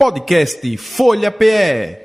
Podcast Folha PE.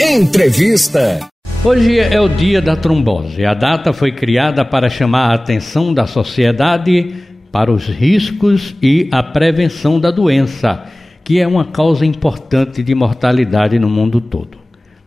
Entrevista. Hoje é o dia da trombose. A data foi criada para chamar a atenção da sociedade para os riscos e a prevenção da doença, que é uma causa importante de mortalidade no mundo todo.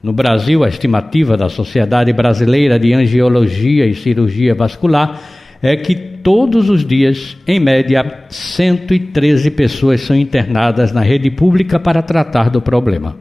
No Brasil, a estimativa da Sociedade Brasileira de Angiologia e Cirurgia Vascular é que todos os dias, em média, 113 pessoas são internadas na rede pública para tratar do problema,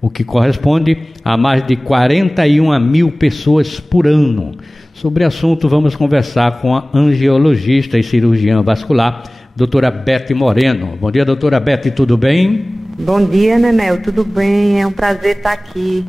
o que corresponde a mais de 41 mil pessoas por ano. Sobre o assunto, vamos conversar com a angiologista e cirurgiã vascular, doutora Beth Moreno. Bom dia, doutora Beth, tudo bem? Bom dia, Nenel, tudo bem? É um prazer estar aqui.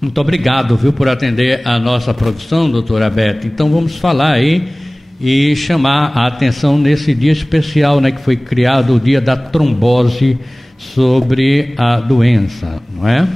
Muito obrigado, viu, por atender a nossa produção, doutora Beth. Então vamos falar aí e chamar a atenção nesse dia especial, né, que foi criado o dia da trombose sobre a doença, não é?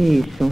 Isso.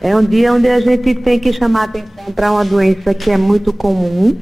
É um dia onde a gente tem que chamar a atenção para uma doença que é muito comum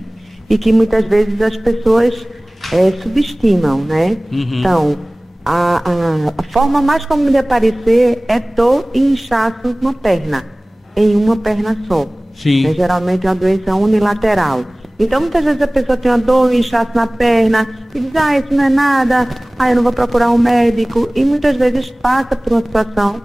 e que muitas vezes as pessoas é, subestimam, né? Uhum. Então, a, a, a, forma mais comum de aparecer é dor e inchaço na perna, em uma perna só. Sim. É, geralmente é uma doença unilateral. Então, muitas vezes a pessoa tem uma dor, um inchaço na perna, e diz, ah, isso não é nada, ah, eu não vou procurar um médico. E muitas vezes passa por uma situação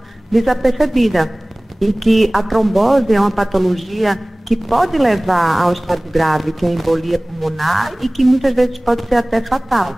desapercebida, em que a trombose é uma patologia que pode levar ao estado grave, que é a embolia pulmonar, e que muitas vezes pode ser até fatal.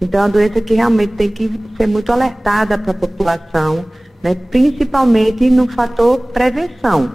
Então, é uma doença que realmente tem que ser muito alertada para a população, né, principalmente no fator prevenção,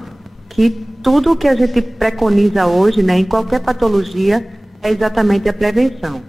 que tudo o que a gente preconiza hoje, né, em qualquer patologia, é exatamente a prevenção.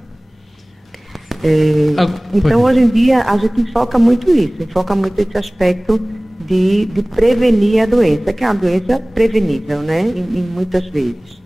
É, ah, então, hoje em dia, a gente enfoca muito isso, enfoca muito esse aspecto de, de prevenir a doença, que é uma doença prevenível, né, em, em muitas vezes.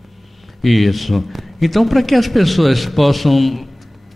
Isso. Então, para que as pessoas possam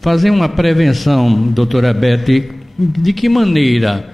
fazer uma prevenção, doutora Beth, de que maneira?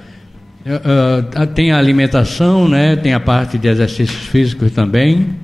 Uh, tem a alimentação, né? Tem a parte de exercícios físicos também.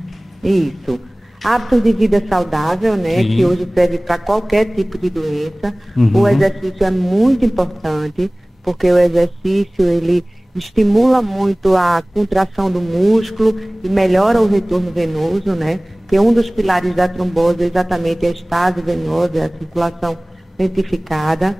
Isso. Hábitos de vida saudável, né? Sim. Que hoje serve para qualquer tipo de doença. Uhum. O exercício é muito importante, porque o exercício ele estimula muito a contração do músculo e melhora o retorno venoso, né? Que um dos pilares da trombose é exatamente a estase venosa, a circulação identificada.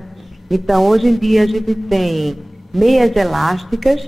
Então, hoje em dia, a gente tem meias elásticas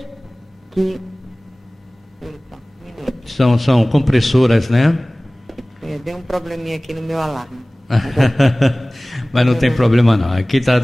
que. São, são compressoras, né? É, deu um probleminha aqui no meu alarme. Mas não tem problema não. Aqui está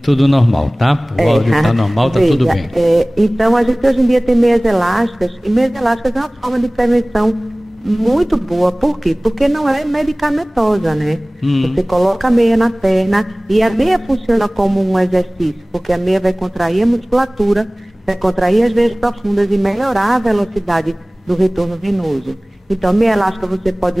tudo normal, tá? O é, áudio está normal, está tudo bem. É, então a gente hoje em dia tem meias elásticas, e meias elásticas é uma forma de prevenção muito boa. Por quê? Porque não é medicamentosa, né? Hum. Você coloca a meia na perna e a meia funciona como um exercício, porque a meia vai contrair a musculatura, vai contrair as veias profundas e melhorar a velocidade do retorno venoso. Então, meia elástica você pode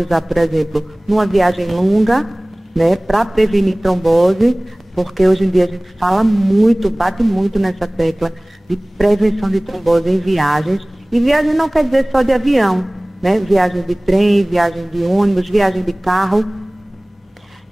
usar, por exemplo, numa viagem longa, né, para prevenir trombose, porque hoje em dia a gente fala muito, bate muito nessa tecla de prevenção de trombose em viagens. E viagem não quer dizer só de avião né? Viagem de trem, viagem de ônibus, viagem de carro.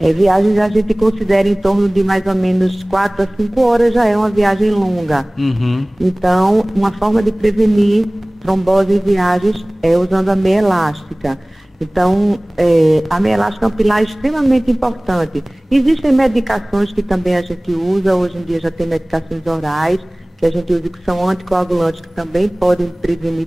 É, viagens a gente considera em torno de mais ou menos 4 a 5 horas, já é uma viagem longa. Uhum. Então, uma forma de prevenir trombose em viagens é usando a meia elástica. Então, é, a meia elástica é um pilar extremamente importante. Existem medicações que também a gente usa, hoje em dia já tem medicações orais, que a gente usa que são anticoagulantes, que também podem prevenir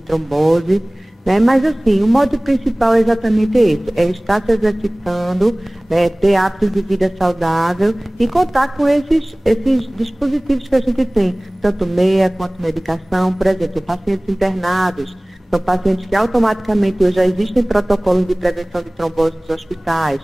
trombose. Né? Mas assim, o modo principal é exatamente esse, é estar se exercitando, né? ter hábitos de vida saudável e contar com esses, esses dispositivos que a gente tem, tanto meia quanto medicação, por exemplo, pacientes internados, são pacientes que automaticamente hoje já existem protocolos de prevenção de trombose nos hospitais,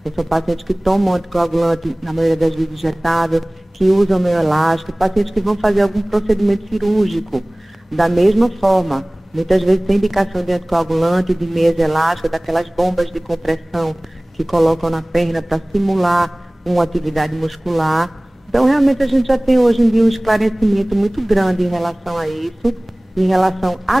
são pacientes que tomam anticoagulante, na maioria das vezes injetável, que usam meio elástico, pacientes que vão fazer algum procedimento cirúrgico, da mesma forma. Muitas vezes tem indicação de anticoagulante, de meias elásticas, daquelas bombas de compressão que colocam na perna para simular uma atividade muscular. Então, realmente, a gente já tem hoje em dia um esclarecimento muito grande em relação a isso, em relação à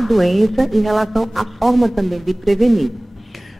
doença, em relação à forma também de prevenir.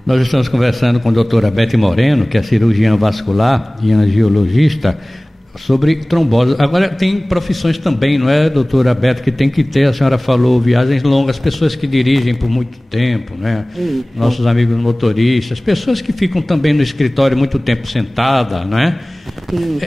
Nós estamos conversando com a doutora Beth Moreno, que é cirurgiã vascular e angiologista. Sobre trombose. Agora, tem profissões também, não é, doutora Beto, que tem que ter, a senhora falou, viagens longas, pessoas que dirigem por muito tempo, né? Isso. Nossos amigos motoristas, pessoas que ficam também no escritório muito tempo sentada, não é?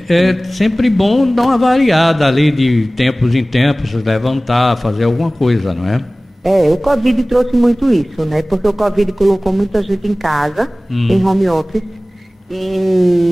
É, é sempre bom dar uma variada ali de tempos em tempos, levantar, fazer alguma coisa, não é? É, o Covid trouxe muito isso, né? Porque o Covid colocou muita gente em casa, hum. em home office, e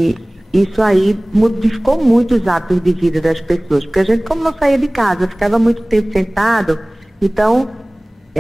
isso aí modificou muito os hábitos de vida das pessoas, porque a gente, como não saía de casa, ficava muito tempo sentado, então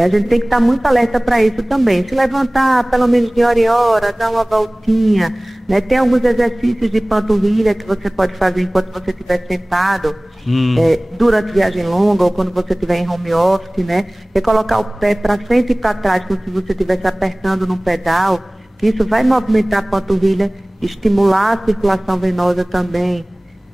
a gente tem que estar muito alerta para isso também. Se levantar pelo menos de hora em hora, dar uma voltinha, né? Tem alguns exercícios de panturrilha que você pode fazer enquanto você estiver sentado, hum. é, durante viagem longa ou quando você estiver em home office, né? É colocar o pé para frente e para trás, como se você estivesse apertando no pedal, que isso vai movimentar a panturrilha estimular a circulação venosa também.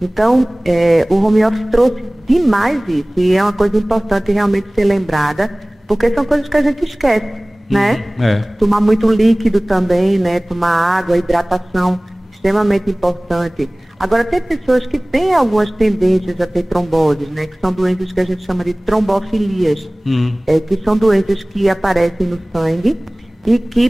Então, é, o home office trouxe demais isso, e é uma coisa importante realmente ser lembrada, porque são coisas que a gente esquece, uhum, né? É. Tomar muito líquido também, né? Tomar água, hidratação, extremamente importante. Agora, tem pessoas que têm algumas tendências a ter tromboses, né? Que são doenças que a gente chama de trombofilias, uhum. é, que são doenças que aparecem no sangue, e que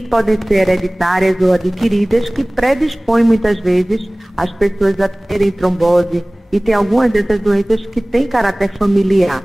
podem ser hereditárias ou adquiridas, que predispõem muitas vezes as pessoas a terem trombose e tem algumas dessas doenças que têm caráter familiar.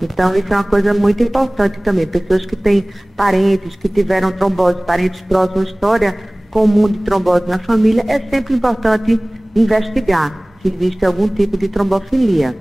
Então, isso é uma coisa muito importante também. Pessoas que têm parentes que tiveram trombose, parentes próximos, história comum de trombose na família, é sempre importante investigar se existe algum tipo de trombofilia.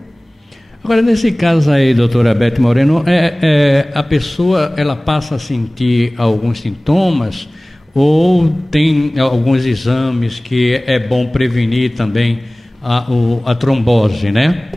Agora, nesse caso aí, doutora Beth Moreno, é, é, a pessoa ela passa a sentir alguns sintomas ou tem alguns exames que é bom prevenir também a, o, a trombose, né?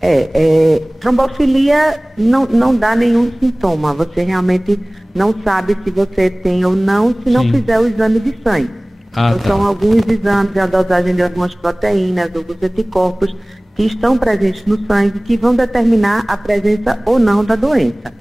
É, é, trombofilia não, não dá nenhum sintoma. Você realmente não sabe se você tem ou não se não Sim. fizer o exame de sangue. Ah, então, tá. São alguns exames, a dosagem de algumas proteínas, alguns anticorpos que estão presentes no sangue que vão determinar a presença ou não da doença.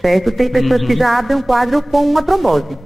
Certo? Tem pessoas uhum. que já abrem um quadro com uma trombose.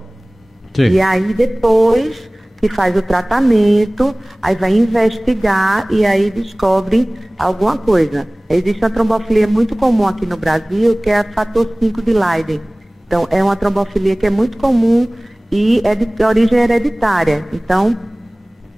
Sim. E aí depois que faz o tratamento, aí vai investigar e aí descobre alguma coisa. Existe uma trombofilia muito comum aqui no Brasil, que é a fator 5 de Leiden. Então, é uma trombofilia que é muito comum e é de origem hereditária. Então,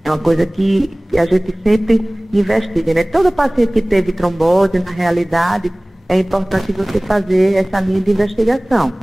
é uma coisa que a gente sempre investiga, né? Todo paciente que teve trombose, na realidade, é importante você fazer essa linha de investigação.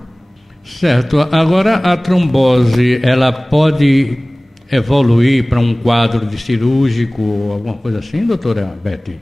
Certo. Agora, a trombose, ela pode evoluir para um quadro de cirúrgico, alguma coisa assim, doutora Betty?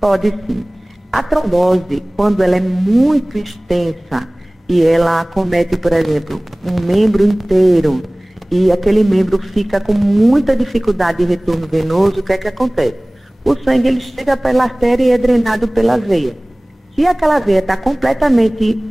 Pode sim. A trombose, quando ela é muito extensa e ela acomete, por exemplo, um membro inteiro, e aquele membro fica com muita dificuldade de retorno venoso, o que é que acontece? O sangue ele chega pela artéria e é drenado pela veia. Se aquela veia está completamente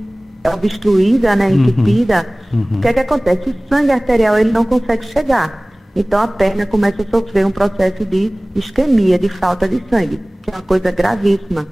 obstruída, né, uhum. entupida, uhum. o que é que acontece? O sangue arterial ele não consegue chegar. Então a perna começa a sofrer um processo de isquemia, de falta de sangue, que é uma coisa gravíssima.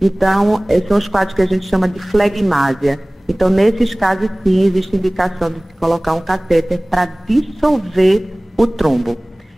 Então, esses são os quadros que a gente chama de flegmásia. Então, nesses casos, sim, existe indicação de se colocar um catéter para dissolver o trombo.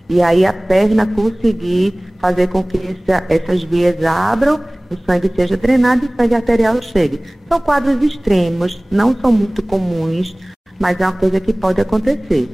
E aí a perna conseguir fazer com que essa, essas vias abram, o sangue seja drenado e o sangue arterial chegue. São quadros extremos, não são muito comuns, mas é uma coisa que pode acontecer.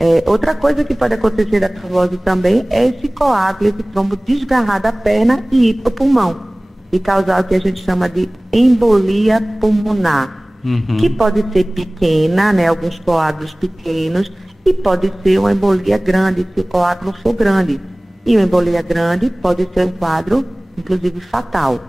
É, outra coisa que pode acontecer da trombose também é esse coágulo, esse trombo desgarrar da perna e ir para o pulmão e causar o que a gente chama de embolia pulmonar uhum. que pode ser pequena, né, alguns coágulos pequenos, e pode ser uma embolia grande, se o coágulo for grande. E uma embolia grande pode ser um quadro, inclusive, fatal.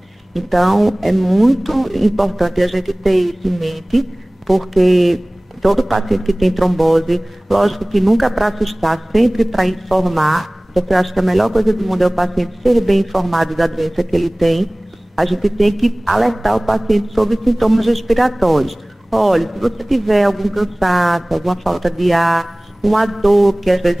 Então, é muito importante a gente ter isso em mente, porque todo paciente que tem trombose, lógico que nunca para assustar, sempre para informar, porque eu acho que a melhor coisa do mundo é o paciente ser bem informado da doença que ele tem a gente tem que alertar o paciente sobre sintomas respiratórios. Olha, se você tiver algum cansaço, alguma falta de ar, uma dor que às vezes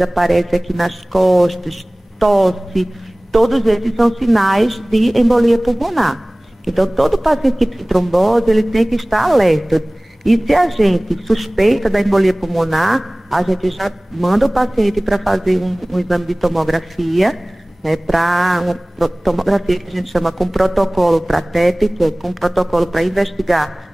aparece aqui nas costas, tosse, todos esses são sinais de embolia pulmonar. Então, todo paciente que tem trombose, ele tem que estar alerta. E se a gente suspeita da embolia pulmonar, a gente já manda o paciente para fazer um, um exame de tomografia né, para uma tomografia que a gente chama com protocolo para TEP, que é com protocolo para investigar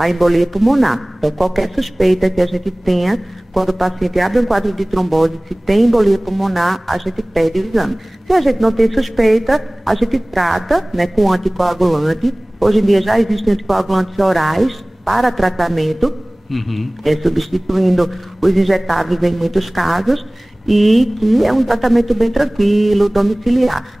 a embolia pulmonar. Então, qualquer suspeita que a gente tenha, quando o paciente abre um quadro de trombose, se tem embolia pulmonar, a gente pede o exame. Se a gente não tem suspeita, a gente trata né, com anticoagulante. Hoje em dia já existem anticoagulantes orais para tratamento, uhum. é, substituindo os injetáveis em muitos casos, e que é um tratamento bem tranquilo, domiciliar.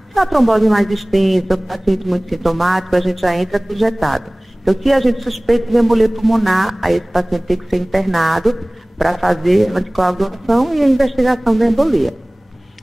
Se a trombose mais extensa, o paciente muito sintomático, a gente já entra com injetado. Então, se a gente suspeita de embolia pulmonar, aí esse paciente tem que ser internado para fazer a anticoagulação e a investigação da embolia.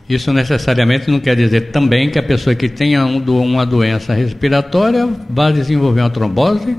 Isso necessariamente não quer dizer também que a pessoa que tenha um, uma doença respiratória vá desenvolver uma trombose?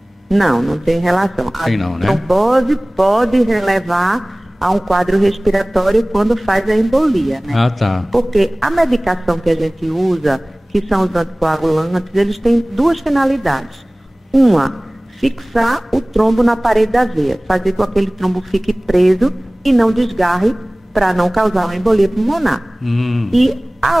Não, não tem relação. A não, né? trombose pode relevar a um quadro respiratório quando faz a embolia, né? Ah, tá. Porque a medicação que a gente usa, que são os anticoagulantes, eles têm duas finalidades. Uma, fixar o trombo na parede da veia, fazer com que aquele trombo fique preso e não desgarre para não causar uma embolia pulmonar. Hum. E a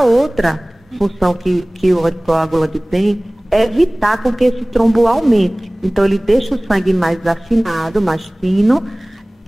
outra função que, que o anticoagulante tem é evitar com que esse trombo aumente. Então ele deixa o sangue mais afinado, mais fino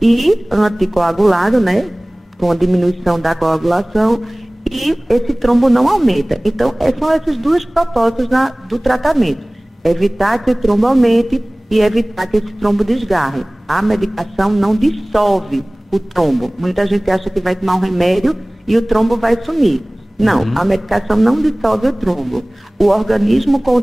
e anticoagulado, né? Com a diminuição da coagulação e esse trombo não aumenta. Então, são esses dois propósitos na, do tratamento evitar que o trombo aumente e evitar que esse trombo desgarre. A medicação não dissolve o trombo. Muita gente acha que vai tomar um remédio e o trombo vai sumir. Não, uhum. a medicação não dissolve o trombo. O organismo, com o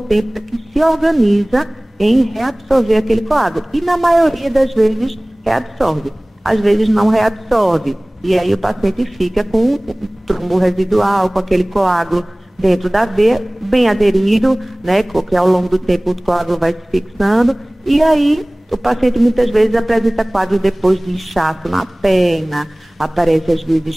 tempo, é que se organiza em reabsorver aquele coágulo. E na maioria das vezes reabsorve. Às vezes não reabsorve. E aí o paciente fica com o trombo residual, com aquele coágulo dentro da veia, bem aderido, né, porque ao longo do tempo o coágulo vai se fixando, e aí o paciente muitas vezes apresenta quadro depois de inchaço na perna, aparece às vezes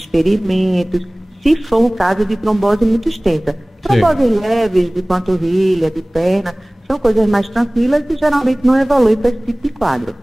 experimentos, se for um caso de trombose muito extensa. Tromboses leves, de panturrilha, de perna, são coisas mais tranquilas e geralmente não evoluem para esse tipo de quadro.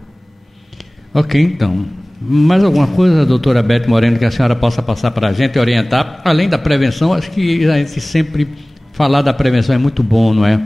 Ok, então. Mais alguma coisa, doutora Beth Moreno, que a senhora possa passar para a gente e orientar? Além da prevenção, acho que a gente sempre falar da prevenção é muito bom, não é?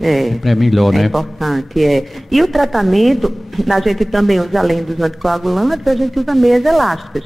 É, sempre é melhor, é né? É importante, é. E o tratamento, a gente também usa, além dos anticoagulantes, a gente usa meias elásticas.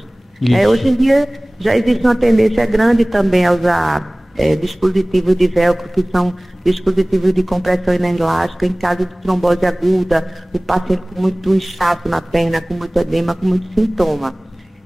É, hoje em dia já existe uma tendência grande também a usar é, dispositivos de velcro, que são dispositivos de compressão inelástica em caso de trombose aguda, o paciente com muito inchaço na perna, com muito edema, com muito sintoma.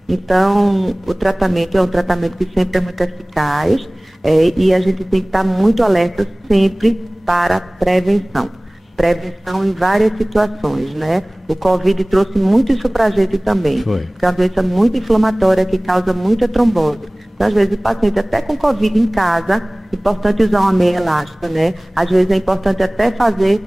Então, o tratamento é um tratamento que sempre é muito eficaz é, e a gente tem que estar muito alerta sempre para prevenção. Prevenção em várias situações, né? O Covid trouxe muito isso para a gente também. Foi. é uma doença muito inflamatória que causa muita trombose. Então, às vezes, o paciente até com Covid em casa, é importante usar uma meia elástica, né? Às vezes é importante até fazer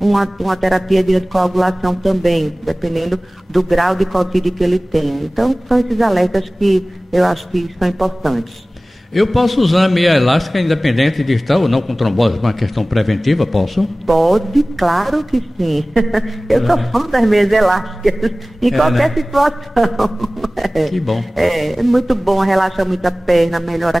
uma, uma terapia de anticoagulação também, dependendo do grau de Covid que ele tem. Então, são esses alertas que eu acho que são importantes. Eu posso usar a meia elástica independente de estar ou não com trombose, uma questão preventiva, posso? Pode, claro que sim. Eu é. sou fã das meias elásticas, em é, qualquer né? situação. Que bom. É, é, muito bom, relaxa muito a perna, melhora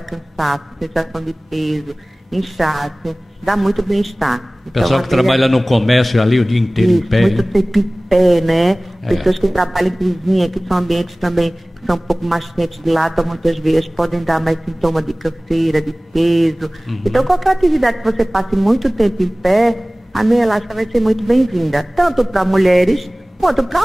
cansaço, sensação de peso, inchaço dá muito bem-estar. Então, Pessoal que trabalha no comércio ali o dia inteiro isso, em pé. Muito tempo em pé, né? É. Pessoas que trabalham em cozinha, que são ambientes também que são um pouco mais quentes de lata, muitas vezes podem dar mais sintomas de canseira, de peso. Uhum. Então, qualquer atividade que você passe muito tempo em pé, a meia elástica vai ser muito bem-vinda, tanto para mulheres quanto para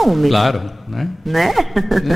homens. Claro, né? Né?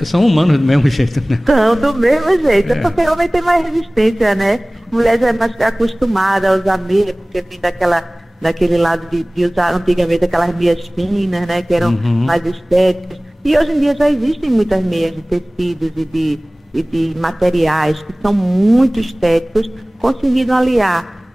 São humanos do mesmo jeito, né? São do mesmo jeito, é. porque homem tem mais resistência, né? Mulher já é mais acostumada a usar meia, porque vem daquela, daquele lado de, de usar antigamente aquelas meias finas, né? Que eram uhum. mais estéticas. E hoje em dia já existem muitas meias de tecidos e de, e de materiais que são muito estéticos, conseguindo aliar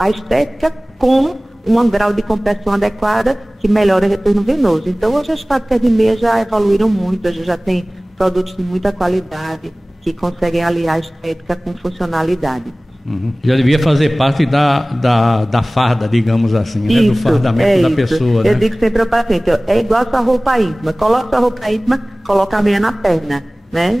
a estética com um grau de compressão adequada que melhora o retorno venoso. Então, hoje as fábricas de meia já evoluíram muito, hoje já tem produtos de muita qualidade que conseguem aliar a estética com funcionalidade. Uhum. Já devia fazer parte da, da, da farda, digamos assim, isso, né? do fardamento é da isso. pessoa. Eu né? digo sempre ao paciente, é igual sua roupa íntima. Coloca sua roupa íntima, coloca a meia na perna. Né?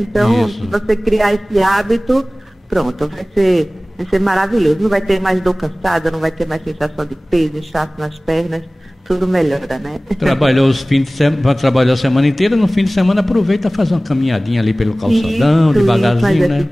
Então, isso. se você criar esse hábito, pronto, vai ser vai ser maravilhoso. Não vai ter mais dor cansada, não vai ter mais sensação de peso, inchaço nas pernas tudo melhora, né? Trabalhou os fins de semana, trabalhou a semana inteira, no fim de semana aproveita e faz uma caminhadinha ali pelo calçadão, isso, devagarzinho, né?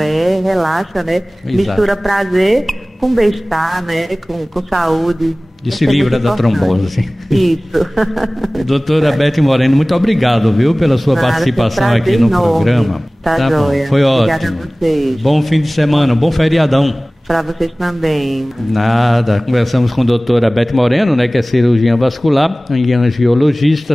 é, relaxa, né? Exato. Mistura prazer com bem-estar, né? Com, com saúde. E se livra da trombose. Isso. Doutora Beth Moreno, muito obrigado, viu, pela sua Nada, participação aqui no enorme. programa. Tá, tá joia. Bom. Foi Obrigada ótimo. A vocês. Bom fim de semana, bom feriadão para vocês também. Nada. Conversamos com a doutora Beth Moreno, né, que é cirurgiã vascular e angiologista,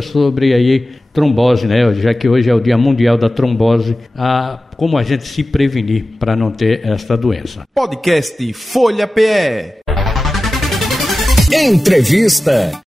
sobre aí trombose, né? Já que hoje é o Dia Mundial da Trombose, a, como a gente se prevenir para não ter esta doença. Podcast Folha PE. Entrevista.